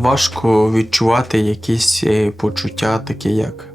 важко відчувати якісь е, почуття, такі як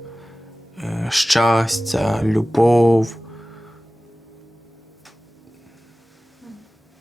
е, щастя, любов.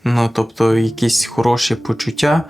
Ну, тобто, якісь хороші почуття,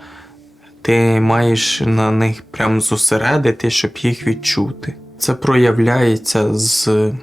ти маєш на них прям зосередити, щоб їх відчути. Це проявляється з е,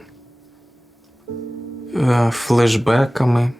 флешбеками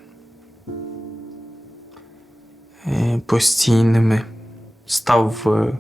постійними. Став е,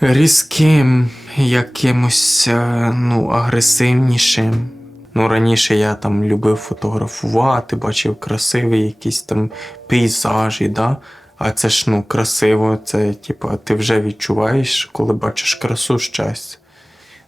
різким, якимось е, ну, агресивнішим. Ну, раніше я там любив фотографувати, бачив красиві якісь там пейзажі, да? а це ж ну красиво, це типу, ти вже відчуваєш, коли бачиш красу щастя.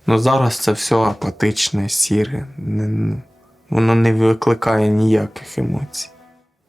Ну зараз це все апатичне, сіре, ну, воно не викликає ніяких емоцій.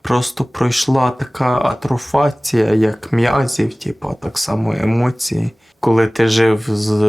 Просто пройшла така атрофація, як м'язів, типу, так само емоції. Коли ти жив з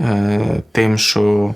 е, тим, що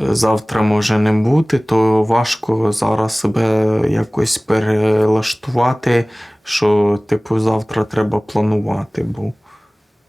завтра може не бути, то важко зараз себе якось перелаштувати, що, типу, завтра треба планувати, бо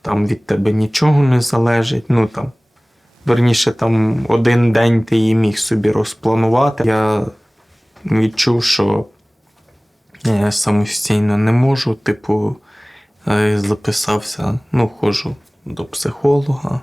там від тебе нічого не залежить. Ну там, верніше, там один день ти її міг собі розпланувати. Я відчув, що я самостійно не можу, типу, е, записався, ну, ходжу до психолога.